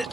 え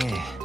え。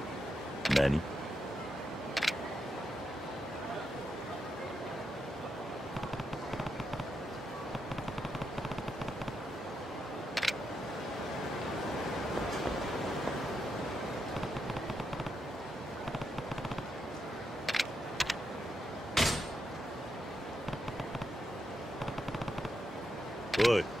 お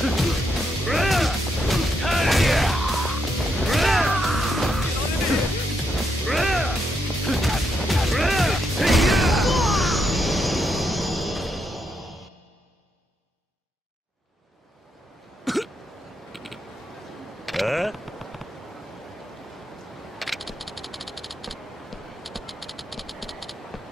Ha ha ha!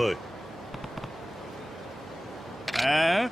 おいえ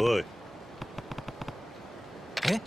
おい。え？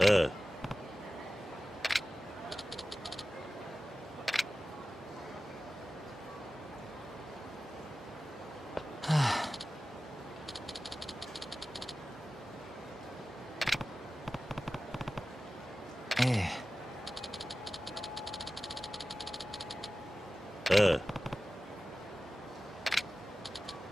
ああ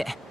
い